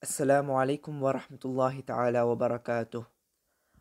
Assalamu alaikum wa rahmatullahi ta'ala wa barakatuh.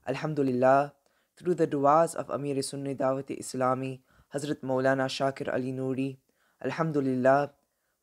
Alhamdulillah, through the du'as of Amir Sunni Dawati Islami, Hazrat Maulana Shakir Ali Noori, Alhamdulillah,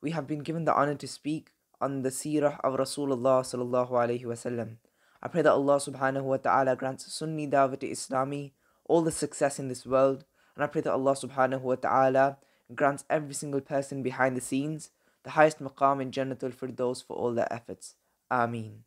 we have been given the honor to speak on the seerah of Rasulullah sallallahu alayhi wasallam. I pray that Allah subhanahu wa ta'ala grants Sunni Dawati Islami all the success in this world, and I pray that Allah subhanahu wa ta'ala grants every single person behind the scenes the highest maqam in Jannatul Firdaus for all their efforts. آمين.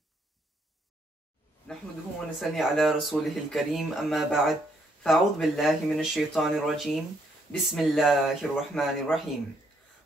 نحمده ونصلي على رسوله الكريم أما بعد فأعوذ بالله من الشيطان الرجيم. بسم الله الرحمن الرحيم.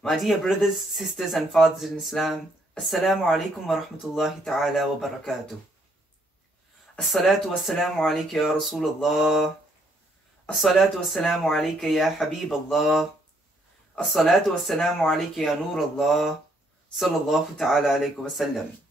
My dear brothers, sisters and fathers in Islam alaikum wa rahmatullahi ta'ala wa barakatuh الصلاة والسلام عليك يا رسول الله. الصلاة والسلام عليك يا حبيب الله. الصلاة والسلام عليك يا نور الله. صلى الله تعالى عليك وسلم.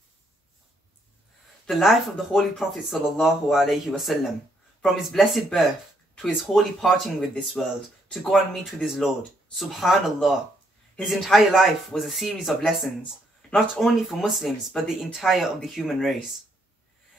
The life of the Holy Prophet wasallam, from his blessed birth to his holy parting with this world, to go and meet with his Lord. Subhanallah. His entire life was a series of lessons, not only for Muslims, but the entire of the human race.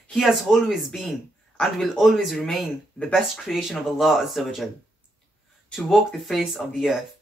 He has always been and will always remain the best creation of Allah Azza to walk the face of the earth.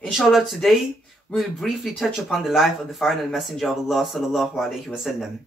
Inshallah, today we will briefly touch upon the life of the final messenger of Allah sallallahu alaihi wasallam.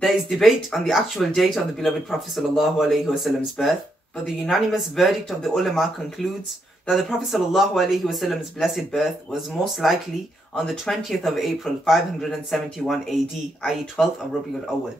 There is debate on the actual date of the beloved Prophet Wasallam's birth, but the unanimous verdict of the ulama concludes that the Prophet Wasallam's blessed birth was most likely on the 20th of April 571 AD, i.e. 12th of Rabiul Awal.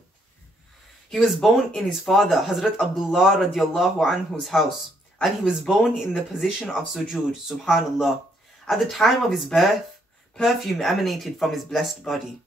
He was born in his father Hazrat Abdullah radiallahu anhu's house, and he was born in the position of sujood, subhanallah. At the time of his birth, perfume emanated from his blessed body.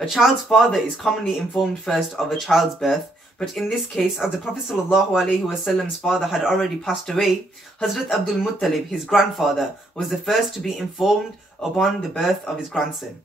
A child's father is commonly informed first of a child's birth, but in this case, as the Prophet ﷺ's father had already passed away, Hazrat Abdul Muttalib, his grandfather, was the first to be informed upon the birth of his grandson.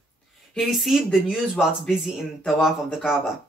He received the news whilst busy in tawaf of the Kaaba.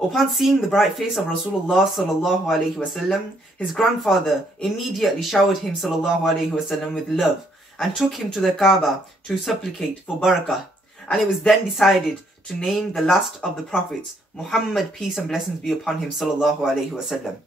Upon seeing the bright face of Rasulullah sallallahu his grandfather immediately showered him sallallahu with love and took him to the Kaaba to supplicate for barakah. And it was then decided to name the last of the prophets, Muhammad, peace and blessings be upon him, sallallahu alayhi wasallam.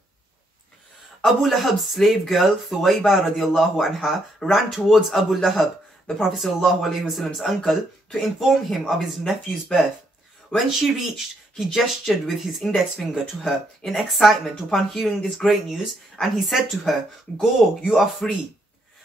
Abu Lahab's slave girl, Thuwayba radiallahu anha, ran towards Abu Lahab, the Prophet wasallam's uncle, to inform him of his nephew's birth. When she reached, he gestured with his index finger to her in excitement upon hearing this great news, and he said to her, Go, you are free.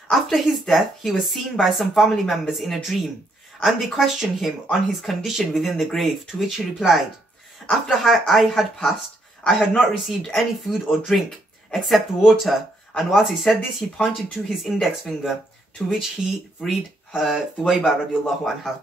After his death, he was seen by some family members in a dream. And they questioned him on his condition within the grave, to which he replied, After I had passed, I had not received any food or drink, except water. And whilst he said this, he pointed to his index finger, to which he freed her, Thuwayba radiallahu anha.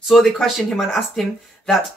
So they questioned him and asked him that,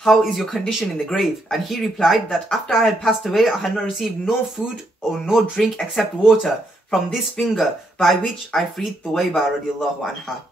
how is your condition in the grave? And he replied that after I had passed away, I had not received no food or no drink except water from this finger by which I freed Thuwayba radiallahu anha.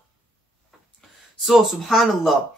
So, subhanallah,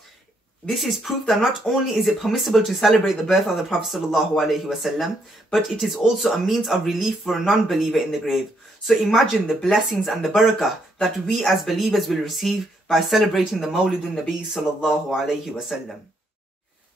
this is proof that not only is it permissible to celebrate the birth of the Prophet wasallam, but it is also a means of relief for a non-believer in the grave. So imagine the blessings and the barakah that we as believers will receive by celebrating the Mawlidun Nabi sallallahu alayhi wasallam.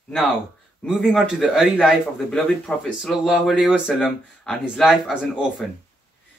Now, moving on to the early life of the beloved Prophet sallallahu alayhi wasallam and his life as an orphan.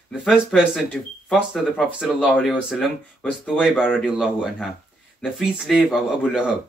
The first person to foster the Prophet sallallahu alayhi wasallam was Thuwayba radiallahu anha the free slave of Abu Lahab.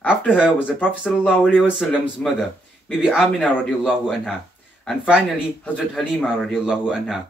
After her was the Prophet Wasallam's mother, Bibi Amina radiallahu anha, and finally Hazrat Halima radiallahu anha.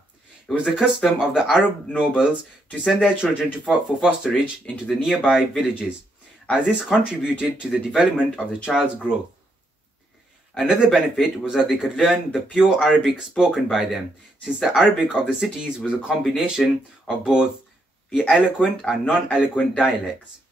It was the custom of the Arab nobles to send their children to for fosterage into the nearby villages, as this contributed to the development of the child's growth. Another benefit was that they could learn the pure Arabic spoken by them, since the Arabic of the cities was a combination of both eloquent and non-eloquent dialects.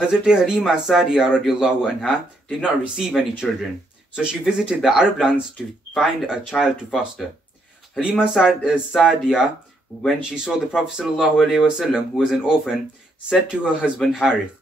Hazrat Halima Sadiya radiallahu anha did not receive any children, so she visited the Arab lands to find a child to foster. Halima uh, Sadiya, when she saw the Prophet wasallam, who was an orphan, said to her husband Harith,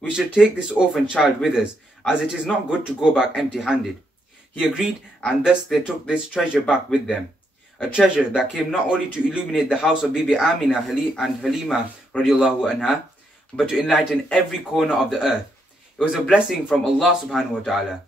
We should take this orphan child with us, as it is not good to go back empty-handed. He agreed, and thus they took this treasure back with them. A treasure that came not only to illuminate the house of Bibi Amina and Halima radiallahu anha, but to enlighten every corner of the earth. It was a blessing from Allah subhanahu wa ta'ala.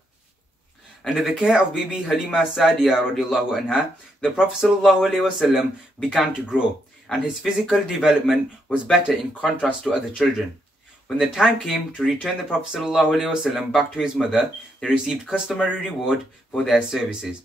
Under the care of Bibi Halima Sadiya radiallahu anha, the Prophet wasallam began to grow, and his physical development was better in contrast to other children. When the time came to return the Prophet ﷺ back to his mother, they received customary reward for their services.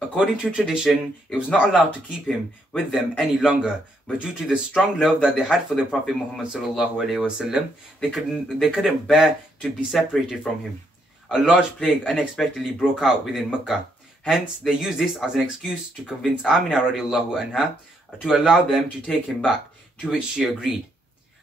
According to tradition, it was not allowed to keep him with them any longer, but due to the strong love that they had for the Prophet Muhammad wasallam, they couldn't they couldn't bear to be separated from him. A large plague unexpectedly broke out within Mecca. Hence, they used this as an excuse to convince Amina radiallahu anha to allow them to take him back, to which she agreed.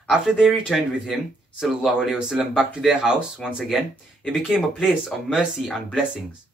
After they returned with him, sallallahu alayhi wasallam, back to their house once again, it became a place of mercy and blessings.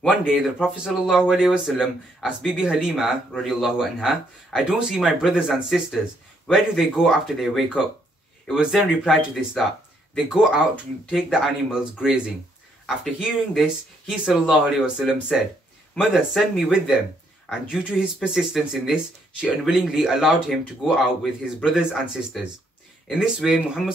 One day, the Prophet ﷺ asked Bibi Halima anha, I don't see my brothers and sisters. Where do they go after they wake up? It was then replied to this that they go out to take the animals grazing. After hearing this, he ﷺ said, Mother, send me with them and due to his persistence in this, she unwillingly allowed him to go out with his brothers and sisters. In this way, Muhammad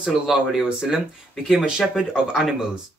ﷺ became a shepherd of animals,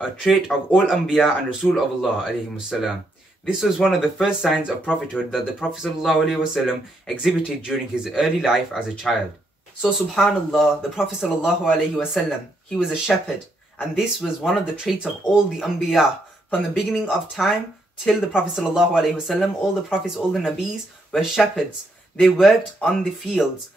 a trait of all Anbiya and Rasul of Allah This was one of the first signs of prophethood that the Prophet ﷺ exhibited during his early life as a child. So subhanallah, the Prophet ﷺ, he was a shepherd and this was one of the traits of all the Anbiya from the beginning of time till the Prophet ﷺ, all the Prophets, all the Nabis were shepherds. They worked on the fields.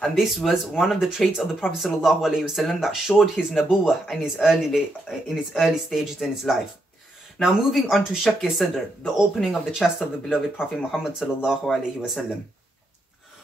And this was one of the traits of the Prophet ﷺ that showed his nabuwah in his early in his early stages in his life. Now moving on to Shaqq-e-Sadr, the opening of the chest of the beloved Prophet Muhammad ﷺ.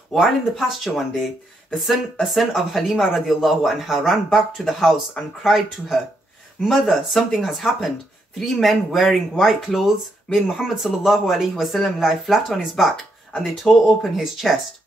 While in the pasture one day, the son, a son of Halima radiallahu anha ran back to the house and cried to her, Mother, something has happened. Three men wearing white clothes made Muhammad sallallahu alaihi wasallam lie flat on his back and they tore open his chest.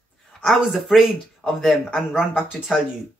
I was afraid of them and ran back to tell you.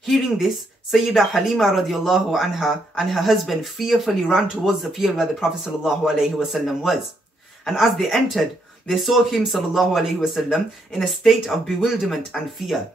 Hearing this, Sayyida Halima radiallahu anha and her husband fearfully ran towards the field where the Prophet sallallahu alaihi wasallam was. And as they entered, they saw him sallallahu alaihi wasallam in a state of bewilderment and fear.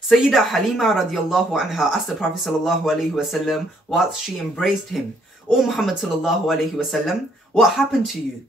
Sayyida Halima radiallahu anha asked the Prophet sallallahu alaihi wasallam whilst she embraced him, O Muhammad sallallahu alayhi wasallam, what happened to you?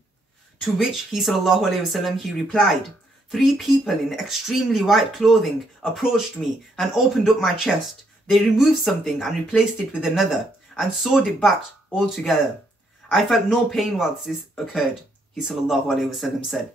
To which he wasallam, he replied, Three people in extremely white clothing approached me and opened up my chest. They removed something and replaced it with another and sewed it back altogether. I felt no pain whilst this occurred, he wasallam said.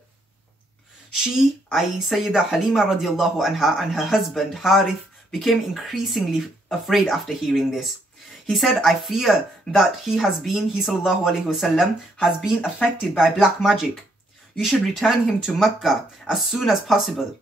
She, i.e. Sayyida Halima radiallahu anha and her husband Harith became increasingly afraid after hearing this. He said, I fear that he has been, he sallallahu wasallam, has been affected by black magic. You should return him to Mecca as soon as possible.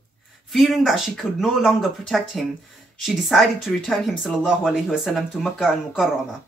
Fearing that she could no longer protect him, she decided to return him sallallahu wasallam to Mecca al-Mukarramah.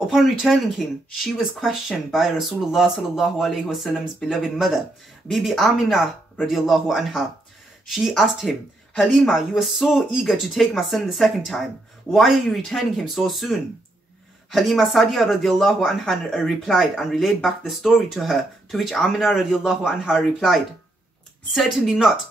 Upon returning him, she was questioned by Rasulullah sallallahu wasallam's beloved mother, Bibi Amina radiallahu anha. She asked him, Halima, you were so eager to take my son the second time. Why are you returning him so soon? Halima Sadiya radiallahu anha uh, replied and relayed back the story to her, to which Amina radiallahu anha replied, Certainly not.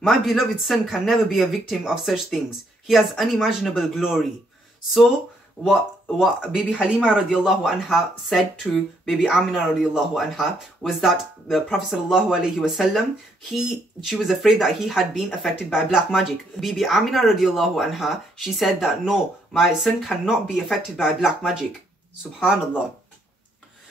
My beloved son can never be a victim of such things. He has unimaginable glory. So what what Bibi Halima radiallahu anha said to Bibi Amina radiallahu anha was that the Prophet sallallahu alaihi wasallam he she was afraid that he had been affected by black magic. Bibi Amina radiallahu anha she said that no my son cannot be affected by black magic. Subhanallah.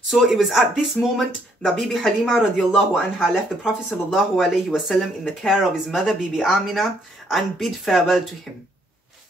So it was at this moment that Bibi Halima radiallahu anha left the Prophet sallallahu alaihi wasallam in the care of his mother Bibi Amina and bid farewell to him.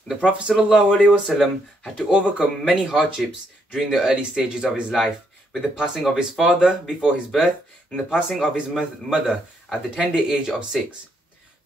The Prophet ﷺ had to overcome many hardships during the early stages of his life, with the passing of his father before his birth and the passing of his mother at the tender age of six.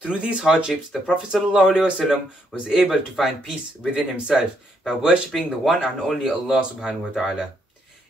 Through these hardships, the Prophet ﷺ was able to find peace within himself by worshipping the one and only Allah subhanahu wa ta'ala.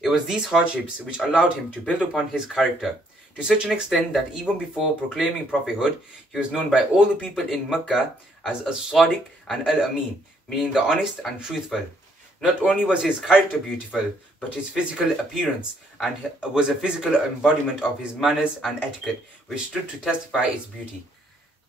It was these hardships which allowed him to build upon his character, to such an extent that even before proclaiming prophethood, he was known by all the people in Mecca as As-Sadiq and Al-Amin, meaning the honest and truthful. Not only was his character beautiful, but his physical appearance and was a physical embodiment of his manners and etiquette, which stood to testify its beauty.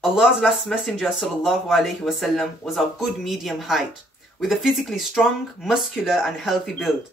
Allah's last messenger wasallam was of good medium height, with a physically strong, muscular and healthy build.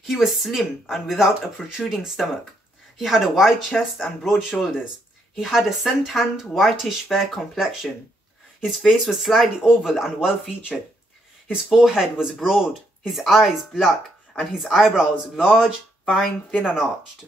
He was slim and without a protruding stomach. He had a wide chest and broad shoulders. He had a sun-tanned, whitish fair complexion. His face was slightly oval and well featured. His forehead was broad, his eyes black, and his eyebrows large, fine, thin and arched.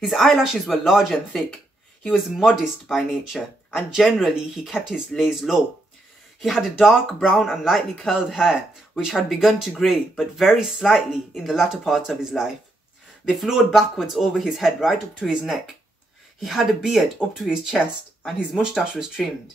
His eyelashes were large and thick. He was modest by nature, and generally he kept his lays low. He had a dark brown and lightly curled hair, which had begun to grey, but very slightly in the latter parts of his life. They flowed backwards over his head right up to his neck. He had a beard up to his chest, and his moustache was trimmed.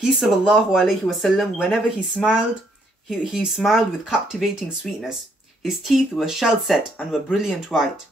He sallallahu alayhi wasallam, whenever he smiled, he, he smiled with captivating sweetness. His teeth were shell set and were brilliant white.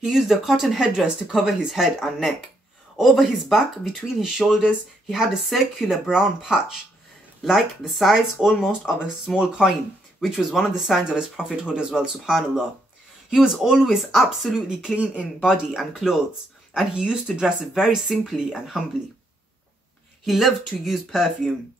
He used a cotton headdress to cover his head and neck. Over his back, between his shoulders, he had a circular brown patch, like the size almost of a small coin, which was one of the signs of his prophethood as well, subhanallah. He was always absolutely clean in body and clothes, and he used to dress very simply and humbly. He loved to use perfume.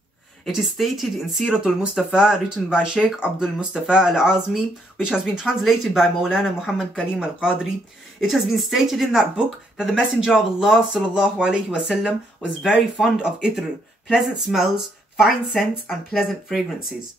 It is stated in Siratul Mustafa, written by Sheikh Abdul Mustafa Al-Azmi, which has been translated by Maulana Muhammad Kalim Al-Qadri. It has been stated in that book that the Messenger of Allah wasallam was very fond of itr, pleasant smells, fine scents and pleasant fragrances.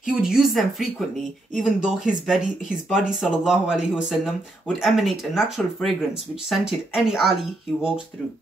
He would use them frequently, even though his body, his body alaihi would emanate a natural fragrance which scented any alley he walked through.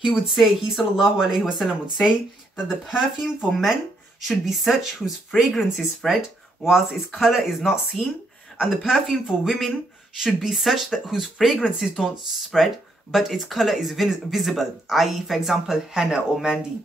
He would say, he sallallahu wasallam would say that the perfume for men should be such whose fragrance is spread whilst its color is not seen, and the perfume for women should be such that whose fragrances don't spread but its color is vis visible, i.e. for example henna or mehndi.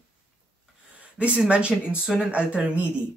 This is mentioned in Sunan al-Tirmidhi.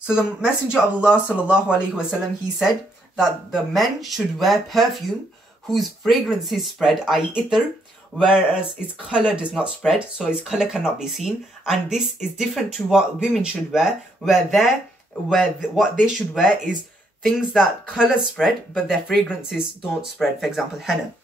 So the Messenger of Allah sallallahu alayhi wasallam he said that the men should wear perfume whose fragrance is spread, i.e. itr, whereas its color does not spread, so its color cannot be seen. And this is different to what women should wear, where their where what they should wear is things that color spread, but their fragrances don't spread. For example, henna.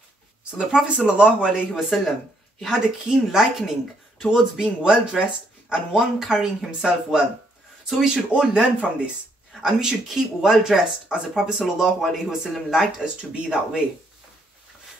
So the Prophet wasallam he had a keen likening towards being well dressed and one carrying himself well. So we should all learn from this. And we should keep well dressed as the Prophet wasallam liked us to be that way.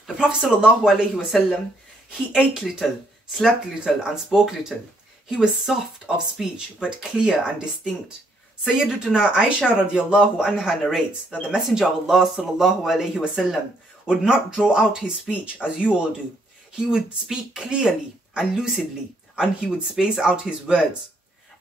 The Prophet wasallam he ate little, slept little and spoke little. He was soft of speech but clear and distinct. Sayyidatuna Aisha radiallahu anha narrates that the Messenger of Allah sallallahu would not draw out his speech as you all do. He would speak clearly and lucidly and he would space out his words.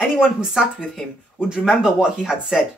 Anyone who sat with him would remember what he had said.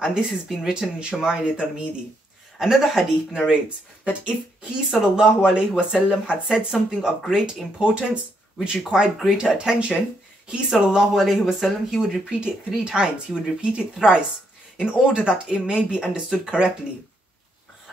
And this has been written in Shama'il Tirmidhi. Another hadith narrates that if he wasallam had said something of great importance which required greater attention, he wasallam he would repeat it three times. He would repeat it thrice in order that it may be understood correctly.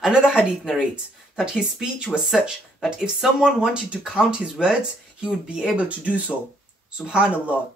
Another hadith narrates that his speech was such that if someone wanted to count his words, he would be able to do so. Subhanallah.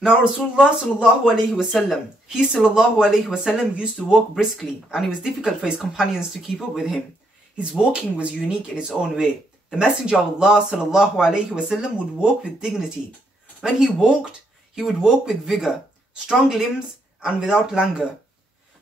Now Rasulullah sallallahu alayhi wasallam, he sallallahu alayhi wasallam used to walk briskly and it was difficult for his companions to keep up with him. His walking was unique in its own way. The Messenger of Allah sallallahu alayhi wasallam would walk with dignity. When he walked, he would walk with vigor, strong limbs and without languor.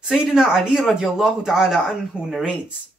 Sayyidina Ali radiallahu ta'ala anhu narrates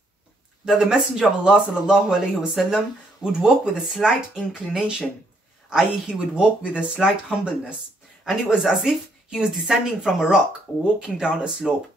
that the Messenger of Allah sallallahu alayhi wasallam would walk with a slight inclination, i.e. he would walk with a slight humbleness and it was as if he was descending from a rock walking down a slope.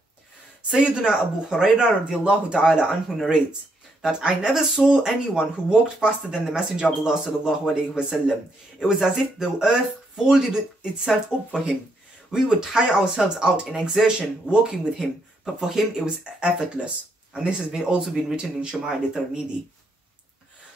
Sayyidina Abu Hurairah radiallahu ta'ala anhu narrates that I never saw anyone who walked faster than the Messenger of Allah sallallahu alayhi wasallam. It was as if the earth folded itself up for him. We would tire ourselves out in exertion walking with him, but for him it was effortless. And this has been also been written in Shama'il Tirmidhi.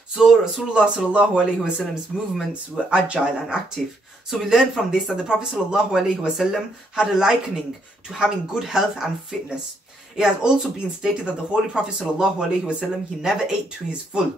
So Rasulullah sallallahu alayhi wasallam's movements were agile and active. So we learn from this that the Prophet ﷺ had a likening to having good health and fitness. It has also been stated that the Holy Prophet ﷺ he never ate to his full.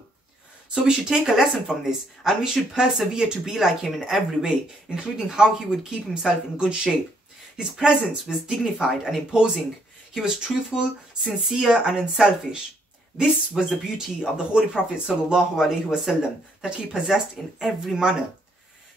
So we should take a lesson from this and we should persevere to be like him in every way, including how he would keep himself in good shape. His presence was dignified and imposing. He was truthful, sincere and unselfish. This was the beauty of the Holy Prophet ﷺ that he possessed in every manner.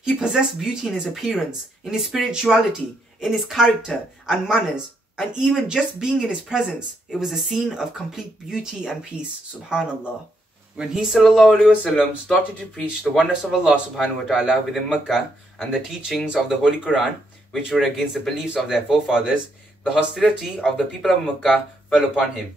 He possessed beauty in his appearance, in his spirituality, in his character and manners, and even just being in his presence, it was a scene of complete beauty and peace. Subhanallah. When he وسلم, started to preach the oneness of Allah subhanahu wa ta'ala within Mecca and the teachings of the Holy Quran, which were against the beliefs of their forefathers, the hostility of the people of Mecca fell upon him.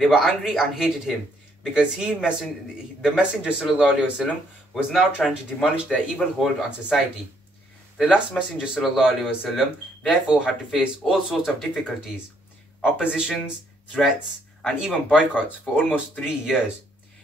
They were angry and hated him because he, the Messenger وسلم, was now trying to demolish their evil hold on society. The last Messenger وسلم, therefore had to face all sorts of difficulties, oppositions, threats, and even boycotts for almost three years.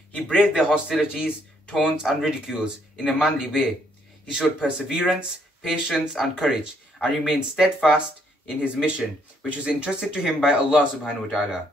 He braved their hostilities, taunts, and ridicules in a manly way. He showed perseverance, patience, and courage, and remained steadfast in his mission, which was entrusted to him by Allah subhanahu wa ta'ala.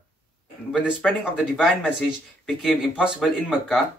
When the spreading of the divine message became impossible in Mecca,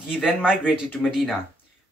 he then migrated to Medina.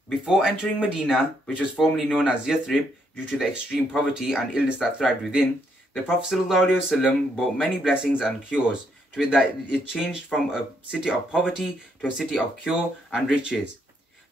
Before entering Medina, which was formerly known as Yathrib due to the extreme poverty and illness that thrived within, the Prophet ﷺ brought many blessings and cures to it that it changed from a city of poverty to a city of cure and riches.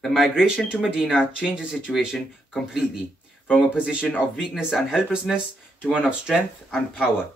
The migration to Medina changed the situation completely, from a position of weakness and helplessness to one of strength and power.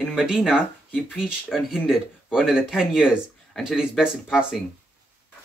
In Medina, he preached unhindered for another 10 years until his blessed passing.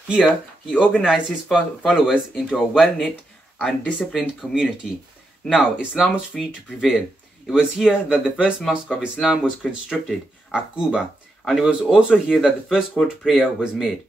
Here, he organized his followers into a well-knit and disciplined community. Now, Islam was free to prevail. It was here that the first mosque of Islam was constructed, at Quba, and it was also here that the first to prayer was made.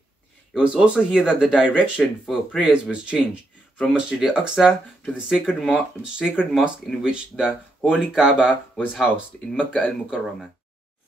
It was also here that the direction for prayers was changed from Masjid al-Aqsa to the sacred, mo sacred mosque in which the holy Kaaba was housed in Makkah al-Mukarramah.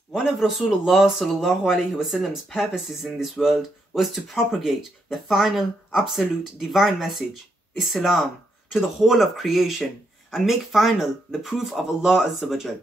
One of Rasulullah Wasallam's purposes in this world was to propagate the final, absolute, divine message, Islam, to the whole of creation and make final the proof of Allah Azza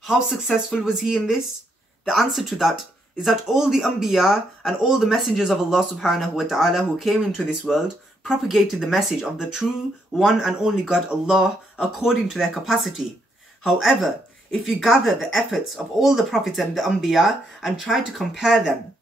How successful was he in this? The answer to that is that all the Anbiya and all the messengers of Allah subhanahu wa ta'ala who came into this world propagated the message of the true one and only God Allah according to their capacity. However, if you gather the efforts of all the prophets and the Anbiya and try to compare them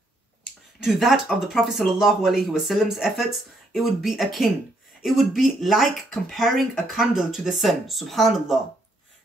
to that of the Prophet Wasallam's efforts, it would be akin. It would be like comparing a candle to the sun, subhanallah.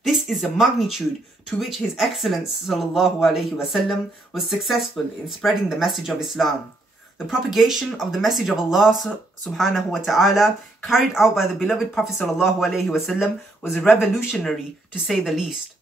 This is the magnitude to which His Excellence wasallam was successful in spreading the message of Islam. The propagation of the message of Allah subhanahu wa ta'ala carried out by the beloved Prophet sallallahu alaihi wasallam was revolutionary to say the least.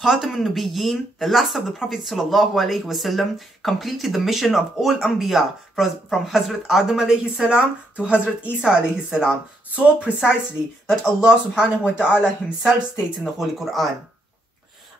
Khatamun Nabiyyin, the last of the Prophet wasallam, completed the mission of all Anbiya from, from Hazrat Adam alayhi salam to Hazrat Isa alayhi salam so precisely that Allah subhanahu wa ta'ala himself states in the Holy Quran.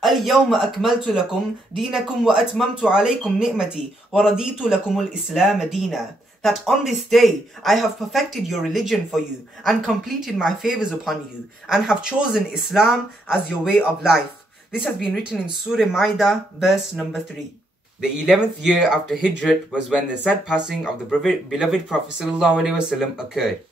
اليوم أكملت لكم دينكم وأتممت عليكم نعمتي ورضيت لكم الإسلام دينا that on this day I have perfected your religion for you and completed my favors upon you and have chosen Islam as your way of life. This has been written in Surah Maida, verse number 3. The 11th year after Hijrat was when the sad passing of the beloved Prophet ﷺ occurred.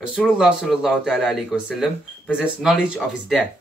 Rasulullah ﷺ possessed knowledge of his death.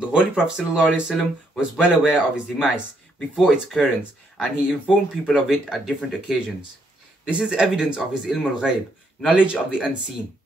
The Holy Prophet ﷺ was well aware of his demise before its occurrence and he informed people of it at different occasions. This is evidence of his ilm al-ghaib, knowledge of the unseen.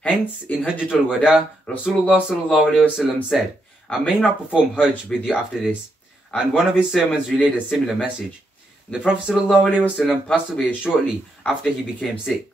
Hence, in Hajjatul Wada, Rasulullah ﷺ said, I may not perform Hajj with you after this. And one of his sermons relayed a similar message. The Prophet ﷺ passed away shortly after he became sick.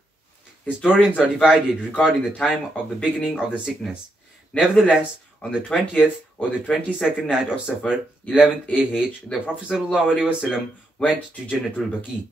Historians are divided regarding the time of the beginning of the sickness. Nevertheless, on the 20th or the 22nd night of Safar, 11th AH, the Prophet ﷺ went to Jannatul Baqi.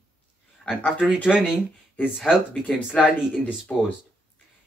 And after returning, his health became slightly indisposed.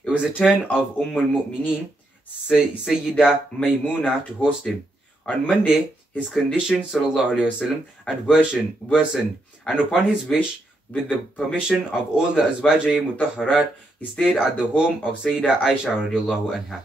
It was a turn of Umm al-Mu'mineen Sayyida Maymuna to host him. On Monday, his condition وسلم, had worsened, worsened, and upon his wish, with the permission of all the Azwajay Mutahharat, he stayed at the home of Sayyida Aisha radiallahu anha.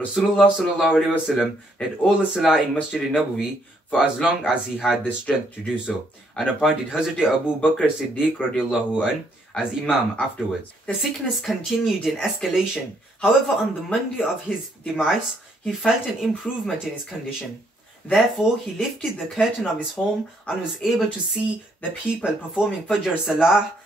Rasulullah sallallahu led all the salah in Masjid Nabawi for as long as he had the strength to do so, and appointed Hazrat Abu Bakr Siddiq radiallahu anh as Imam afterwards. The sickness continued in escalation. However, on the Monday of his demise, he felt an improvement in his condition. Therefore, he lifted the curtain of his home and was able to see the people performing Fajr Salah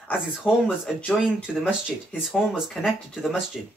as his home was adjoined to the masjid. His home was connected to the masjid.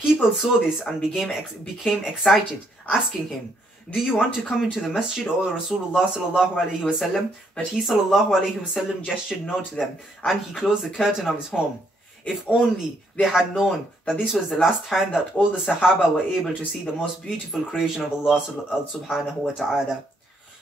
People saw this and became, ex became excited, asking him, Do you want to come into the masjid, O Rasulullah sallallahu alayhi wasallam? But he sallallahu alayhi wasallam gestured no to them and he closed the curtain of his home. If only they had known that this was the last time that all the Sahaba were able to see the most beautiful creation of Allah uh, subhanahu wa ta'ala.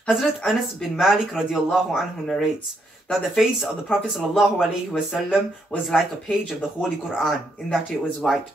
Hazrat Anas bin Malik radiallahu anhu narrates that the face of the Prophet sallallahu alaihi wasallam was like a page of the Holy Quran in that it was white.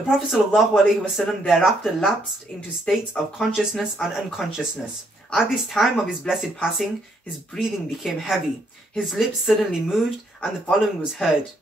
The Prophet ﷺ thereafter lapsed into states of consciousness and unconsciousness. At this time of his blessed passing, his breathing became heavy, his lips suddenly moved, and the following was heard.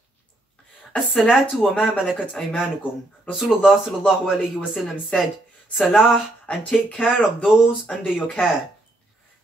As-salatu wa ma malakat aymanukum. Rasulullah sallallahu alayhi wasallam said, Salah and take care of those under your care.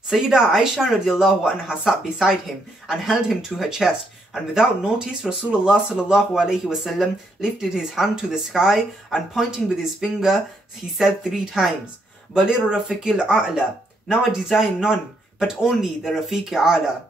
Sayyida Aisha radiallahu anha sat beside him and held him to her chest and without notice Rasulullah lifted his hand to the sky and pointing with his finger he said three times Balir rafiqil a'la Now I desire none but only the rafiq a'la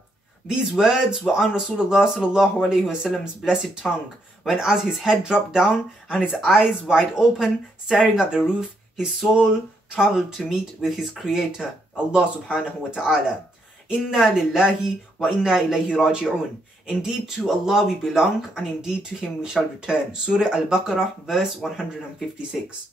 These words were on Rasulullah blessed tongue when as his head dropped down and his eyes wide open staring at the roof his soul traveled to meet with his creator Allah subhanahu wa ta'ala. Inna lillahi wa inna ilayhi raji'un. Indeed to Allah we belong and indeed to Him we shall return. Surah Al-Baqarah verse 156.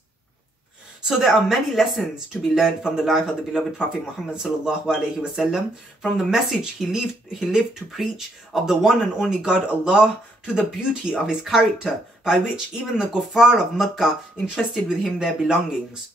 So there are many lessons to be learned from the life of the beloved Prophet Muhammad sallallahu alaihi wasallam, from the message he lived, he lived to preach of the one and only God Allah, to the beauty of his character, by which even the kuffar of Mecca entrusted with him their belongings.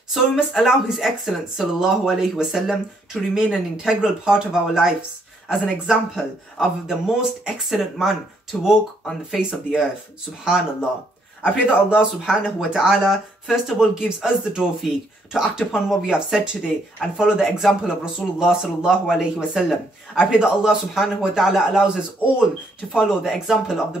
So we must allow His Excellence sallallahu alaihi wasallam to remain an integral part of our lives as an example of the most excellent man to walk on the face of the earth. Subhanallah. I pray that Allah subhanahu wa ta'ala first of all gives us the tawfiq to act upon what we have said today and follow the example of Rasulullah sallallahu alayhi wasallam. I pray that Allah subhanahu wa ta'ala allows us all to follow the example of the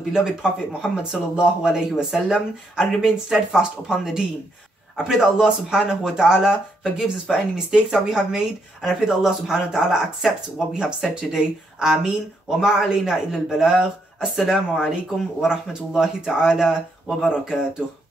beloved Prophet Muhammad sallallahu alayhi wasallam and remain steadfast upon the deen. I pray that Allah subhanahu wa ta'ala forgives us for any mistakes that we have made. And I pray that Allah subhanahu wa ta'ala accepts what we have said today. Ameen. Illa al-balagh. Assalamu alaikum wa rahmatullahi ta'ala wa barakatuh.